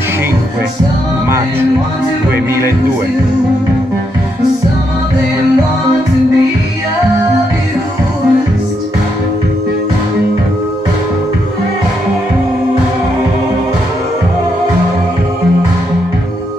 5 maggio 2002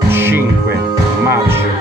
5 maggio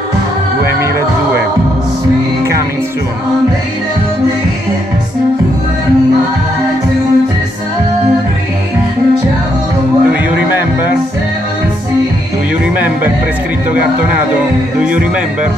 2002 coming soon remember prescritto cartonato? Do you remember?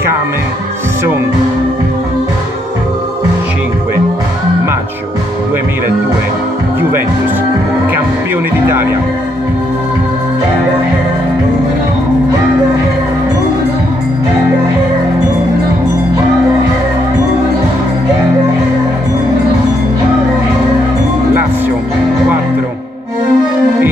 Come soon 5 maggio 2002 Juventus campione d'Italia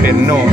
per non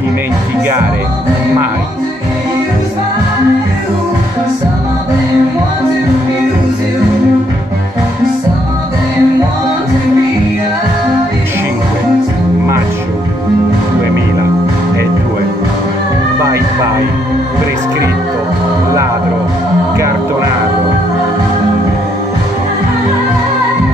dimenticare mai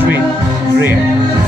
sweet, rare.